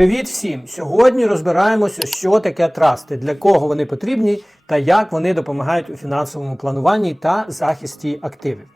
Привіт всім! Сьогодні розбираємося, що таке трасти, для кого вони потрібні та як вони допомагають у фінансовому плануванні та захисті активів.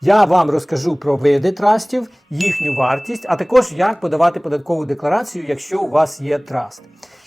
Я вам розкажу про види трастів, їхню вартість, а також як подавати податкову декларацію, якщо у вас є траст.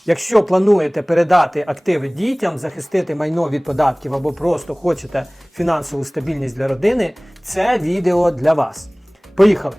Якщо плануєте передати активи дітям, захистити майно від податків або просто хочете фінансову стабільність для родини, це відео для вас. Поїхали!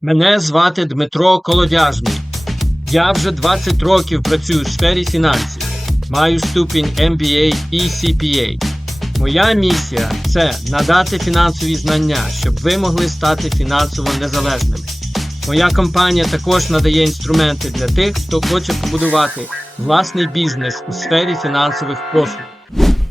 Мене звати Дмитро Колодяжний. Я вже 20 років працюю в сфері фінансів. Маю ступінь MBA і CPA. Моя місія це надати фінансові знання, щоб ви могли стати фінансово незалежними. Моя компанія також надає інструменти для тих, хто хоче побудувати власний бізнес у сфері фінансових послуг.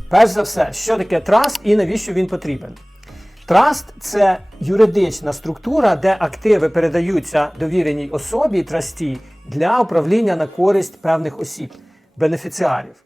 Перш за все, що таке траст і навіщо він потрібен? Траст це юридична структура, де активи передаються довіреній особі трасті для управління на користь певних осіб, бенефіціарів.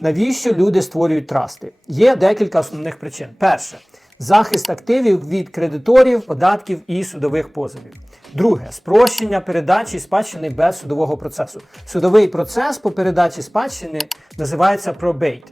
Навіщо люди створюють трасти? Є декілька основних причин. Перше захист активів від кредиторів, податків і судових позовів. Друге спрощення передачі спадщини без судового процесу. Судовий процес по передачі спадщини називається probate.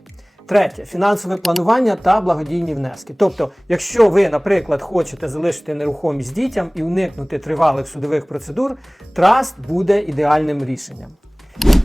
Третє фінансове планування та благодійні внески. Тобто, якщо ви, наприклад, хочете залишити нерухомість дітям і уникнути тривалих судових процедур, траст буде ідеальним рішенням.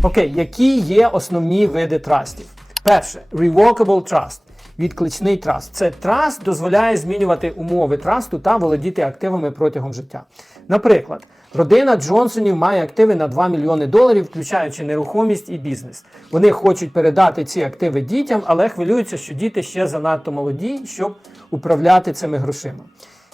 Окей, які є основні види трастів? Перше revocable trust. Відкличний траст. Це траст дозволяє змінювати умови трасту та володіти активами протягом життя. Наприклад, родина Джонсонів має активи на 2 мільйони доларів, включаючи нерухомість і бізнес. Вони хочуть передати ці активи дітям, але хвилюються, що діти ще занадто молоді, щоб управляти цими грошима.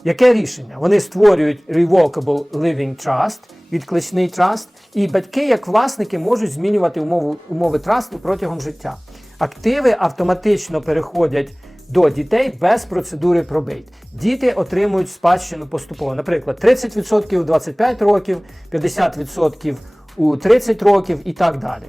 Яке рішення? Вони створюють Revocable Living Trust, відкличний траст, і батьки, як власники, можуть змінювати умови, умови трасту протягом життя. Активи автоматично переходять до дітей без процедури пробейт. Діти отримують спадщину поступово. Наприклад, 30% у 25 років, 50% у 30 років і так далі.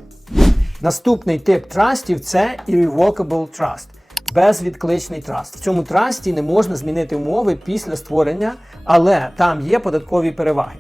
Наступний тип трастів це Irrevocable Trust. Безвідкличний траст. В цьому трасті не можна змінити умови після створення, але там є податкові переваги.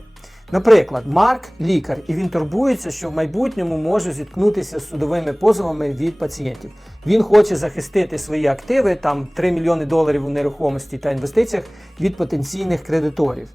Наприклад, Марк лікар, і він турбується, що в майбутньому може зіткнутися з судовими позовами від пацієнтів. Він хоче захистити свої активи, там 3 мільйони доларів у нерухомості та інвестиціях від потенційних кредиторів.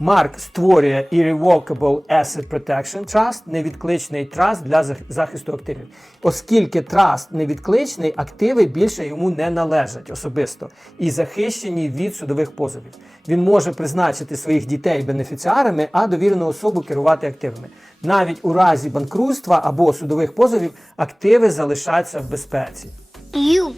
Марк створює Irrevocable Asset Protection Trust, невідкличний траст для захисту активів. Оскільки траст невідкличний, активи більше йому не належать особисто і захищені від судових позовів. Він може призначити своїх дітей бенефіціарами, а довірену особу керувати активами. Навіть у разі банкрутства або судових позовів активи залишаться в безпеці. You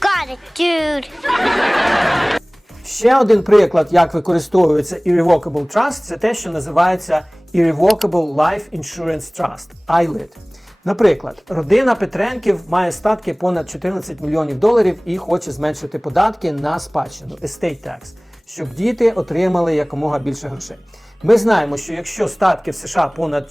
got it, dude. Ще один приклад, як використовується Irrevocable Trust, це те, що називається Irrevocable Life Insurance Trust ILIT. Наприклад, родина Петренків має статки понад 14 мільйонів доларів і хоче зменшити податки на спадщину Estate Tax, щоб діти отримали якомога більше грошей. Ми знаємо, що якщо статки в США понад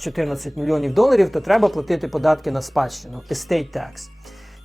14 мільйонів доларів, то треба платити податки на спадщину Estate Tax.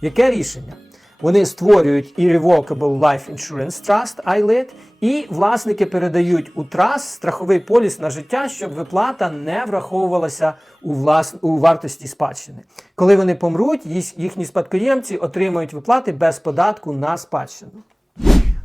Яке рішення? Вони створюють Irrevocable Life Insurance Trust ILIT, і власники передають у траст страховий поліс на життя, щоб виплата не враховувалася у, влас... у вартості спадщини. Коли вони помруть, їхні спадкоємці отримують виплати без податку на спадщину.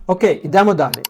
Окей, ідемо далі.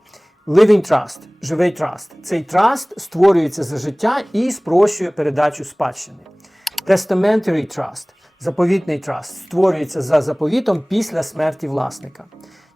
Living Trust, живий траст. Цей траст створюється за життя і спрощує передачу спадщини. Testamentary Trust, заповітний траст, створюється за заповітом після смерті власника.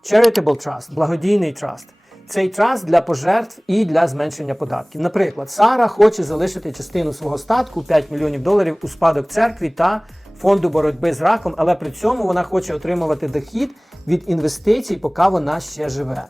Charitable Trust, благодійний траст. Цей траст для пожертв і для зменшення податків. Наприклад, Сара хоче залишити частину свого статку 5 мільйонів доларів у спадок церкві та фонду боротьби з раком, але при цьому вона хоче отримувати дохід від інвестицій, поки вона ще живе.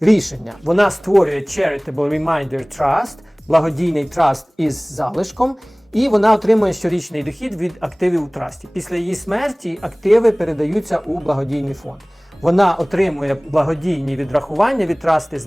Рішення. Вона створює Charitable Reminder Trust, благодійний траст із залишком, і вона отримує щорічний дохід від активів у трасті. Після її смерті активи передаються у благодійний фонд. Вона отримує благодійні відрахування від трасти,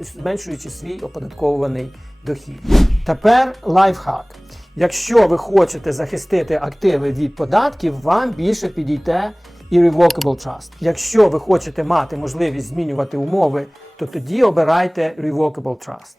зменшуючи свій оподатковуваний дохід. Тепер лайфхак. Якщо ви хочете захистити активи від податків, вам більше підійде Irrevocable Trust. Якщо ви хочете мати можливість змінювати умови, то тоді обирайте Revocable Trust.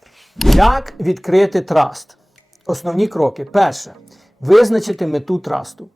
Як відкрити траст? Основні кроки. Перше. Визначити мету трасту.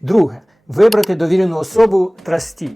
Друге. Вибрати довірену особу трасті.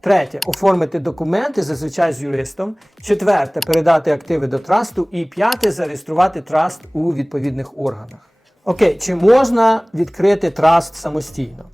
Третє. Оформити документи зазвичай з юристом. Четверте. Передати активи до трасту. І п'яте. Зареєструвати траст у відповідних органах. Окей, чи можна відкрити траст самостійно?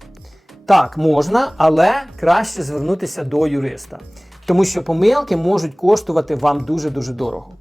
Так, можна, але краще звернутися до юриста, тому що помилки можуть коштувати вам дуже-дуже дорого.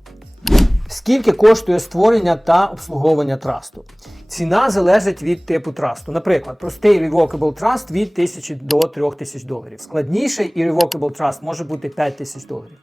Скільки коштує створення та обслуговування трасту? Ціна залежить від типу трасту. Наприклад, простий Revocable Trust від 1000 до 3000 доларів. Складніший і Revocable Trust може бути 5000 доларів.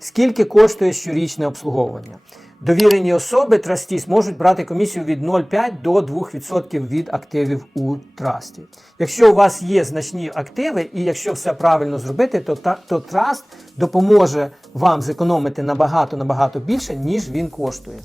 Скільки коштує щорічне обслуговування? Довірені особи трастіс можуть брати комісію від 0,5 до 2% від активів у трасті. Якщо у вас є значні активи, і якщо все правильно зробити, то, то траст допоможе вам зекономити набагато набагато більше, ніж він коштує.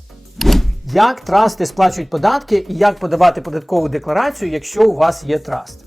Як трасти сплачують податки і як подавати податкову декларацію, якщо у вас є траст?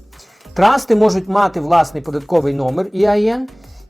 Трасти можуть мати власний податковий номер EIN,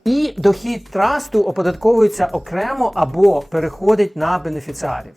і дохід трасту оподатковується окремо або переходить на бенефіціарів.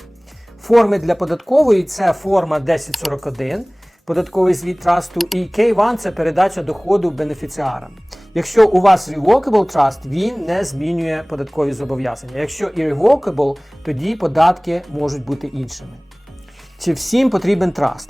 Форми для податкової це форма 1041, податковий звіт трасту, і K1 це передача доходу бенефіціарам. Якщо у вас Revocable Trust, він не змінює податкові зобов'язання. Якщо Irrevocable, тоді податки можуть бути іншими. Чи всім потрібен траст?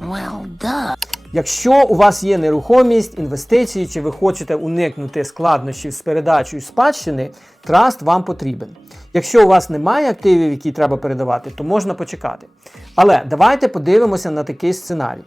Well, duh. Якщо у вас є нерухомість, інвестиції, чи ви хочете уникнути складнощів з передачею спадщини, траст вам потрібен. Якщо у вас немає активів, які треба передавати, то можна почекати. Але давайте подивимося на такий сценарій.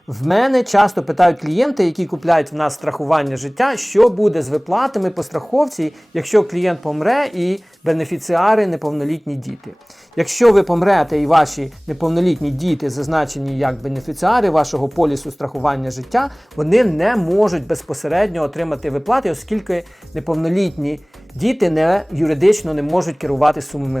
В мене часто питають клієнти, які купляють в нас страхування життя, що буде з виплатами по страховці, якщо клієнт помре і бенефіціари неповнолітні діти. Якщо ви помрете і ваші неповнолітні діти зазначені як бенефіціари вашого полісу страхування життя, вони не можуть безпосередньо отримати виплати, оскільки неповнолітні діти не юридично не можуть керувати сумами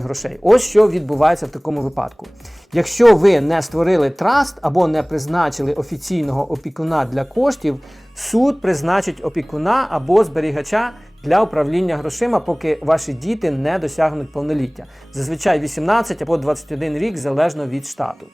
грошей. Ось що відбувається в такому випадку. Якщо ви не створили траст або не призначили офіційного опікуна для коштів, суд призначить опікуна або зберігача для управління грошима, поки ваші діти не досягнуть повноліття. Зазвичай 18 або 21 рік залежно від штату.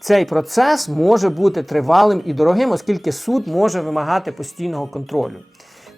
Цей процес може бути тривалим і дорогим, оскільки суд може вимагати постійного контролю.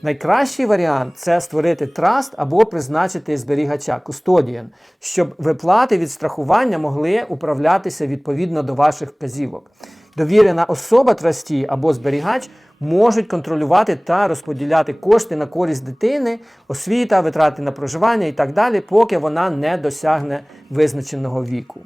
Найкращий варіант це створити траст або призначити зберігача кустодієн, щоб виплати від страхування могли управлятися відповідно до ваших вказівок. Довірена особа трасті або зберігач можуть контролювати та розподіляти кошти на користь дитини, освіта, витрати на проживання і так далі, поки вона не досягне визначеного віку.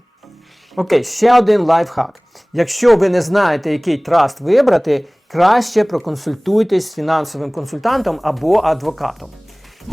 Окей, ще один лайфхак. Якщо ви не знаєте, який траст вибрати, краще проконсультуйтесь з фінансовим консультантом або адвокатом.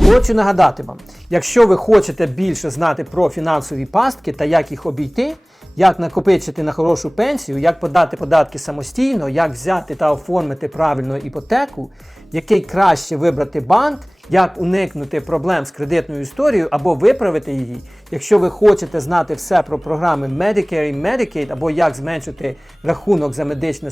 Хочу нагадати вам, якщо ви хочете більше знати про фінансові пастки та як їх обійти, як накопичити на хорошу пенсію, як подати податки самостійно, як взяти та оформити правильну іпотеку, який краще вибрати банк, як уникнути проблем з кредитною історією або виправити її. Якщо ви хочете знати все про програми Medicare і Medicaid або як зменшити рахунок за медичне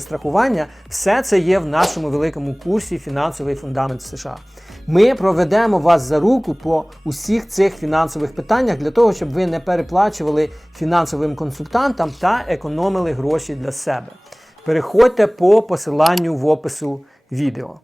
страхування, все це є в нашому великому курсі Фінансовий фундамент США. Ми проведемо вас за руку по усіх цих фінансових питаннях для того, щоб ви не переплачували фінансовим консультантам та економили гроші для себе. Переходьте по посиланню в опису відео.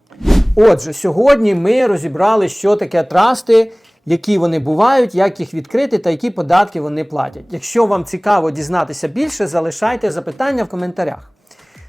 Отже, сьогодні ми розібрали, що таке трасти, які вони бувають, як їх відкрити та які податки вони платять. Якщо вам цікаво дізнатися більше, залишайте запитання в коментарях.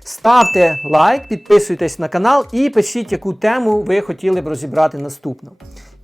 Ставте лайк, підписуйтесь на канал і пишіть, яку тему ви хотіли б розібрати наступно.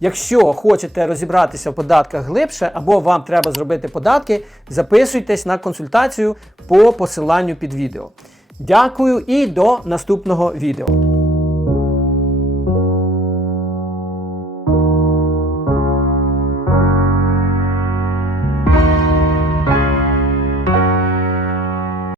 Якщо хочете розібратися в податках глибше або вам треба зробити податки, записуйтесь на консультацію по посиланню під відео. Дякую і до наступного відео.